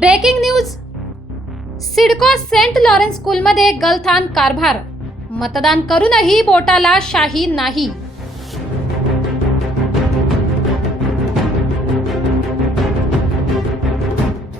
Breaking news. CIDCO Saint Lawrence स्कूलमध्ये गलथान कारभार. मतदान करूनही बोटाला शाही नाही.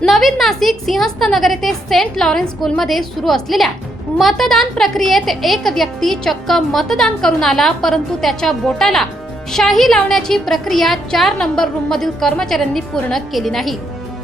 नवीन नाशिक सिंहस्थ नगर येथे सेंट लॉरेन्स स्कूलमध्ये सुरू असलेल्या मतदान प्रक्रियेत एक व्यक्ती चक्क मतदान करून आला परंतु त्याच्या बोटाला शाही लावण्याची प्रक्रिया चार नंबर रूम मधील कर्मचाऱ्यांनी पूर्ण केली नाही.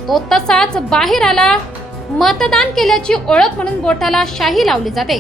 तो तसाच बाहेर आला. मतदान केल्याची ओळख म्हणून बोटाला शाही लावली जाते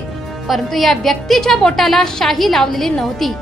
परंतु या व्यक्तीच्या बोटाला शाही लावलेली नव्हती.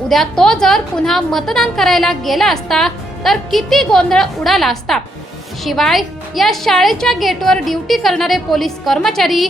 उद्या तो जर पुन्हा मतदान करायला गेला असता तर किती गोंधळ उडाला असता? शिवाय या शाळेच्या गेटवर ड्युटी करणारे पोलीस कर्मचारी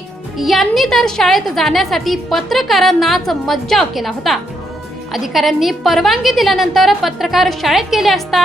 यांनी तर शाळेत जाण्यासाठी पत्रकारांनाच मज्जाव केला होता. अधिकाऱ्यांनी परवानगी दिल्यानंतर पत्रकार शाळेत गेले असता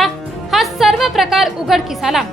हा सर्व प्रकार उघडकीस आला.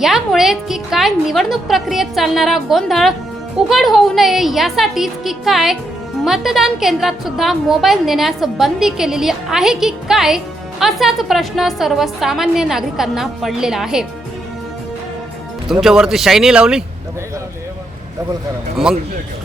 यामुळेच की काय निवडणूक प्रक्रियेत चालणारा गोंधळ उघड होऊ नये यासाठीच की काय मतदान केंद्रात सुद्धा मोबाईल नेण्यास बंदी केलेली आहे की काय असाच प्रश्न सर्वसामान्य नागरिकांना पडलेला आहे. तुमच्यावरती शाईनी लावली? डबल करा. मग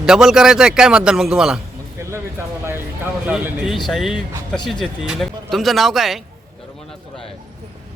डबल करायचं आहे काय मतदान मग तुम्हाला? ती ती शाही तशीच येते लग- तुमचं नाव काय? आहे धर्मनाथुर आहे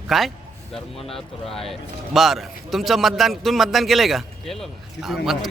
काय? धर्मनाथुर आहे बरं. तुमचं मतदान तुम्ही मतदान केलंय का? केलं ना. हा, मत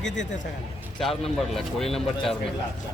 चार नंबरला कोळी नंबर चार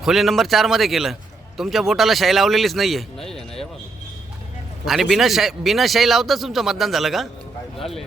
खोली नंबर चारमध्ये केलं. तुमच्या बोटाला शाई लावलेलीच नाही आहे नाही आहे ना हे बघा आणि बिना शाई बिना शाई लावताच तुमचं मतदान झालं का? झाले.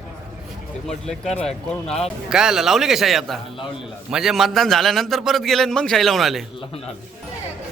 ते म्हटले करा करून आत. काय आलं? लावली का शाई आता? लावलेला म्हणजे मतदान झाल्यानंतर परत गेले आणि मग शाई लावून आले? लावून आले.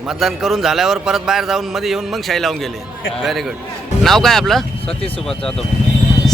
मतदान करून झाल्यावर परत बाहेर जाऊन मध्ये येऊन मग शाई लावून गेले. व्हेरी गुड नाव काय आपलं? सतीश सुभाष जाधव.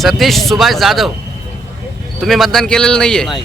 सतीश सुभाष जाधव. तुम्ही मतदान केलेलं नाहीये? नाही.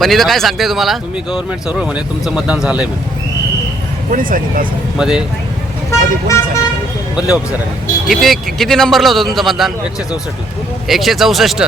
पण इथं काय सांगते तुम्हाला? तुम्ही गव्हर्नमेंट सर्व म्हणे तुमचं मतदान झालंय म्हणे. कोणी सांगितलं असं? मध्ये. आधी कोणी सांगितलं? बदले ऑफिसरांनी किती किती नंबरला होतं तुमचं मतदान? एकशे चौसष्ट. एकशे चौसष्ट.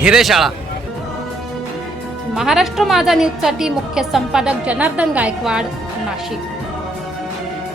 हिरे शाळा. महाराष्ट्र माझा न्यूजसाठी मुख्य संपादक जनार्दन गायकवाड नाशिक.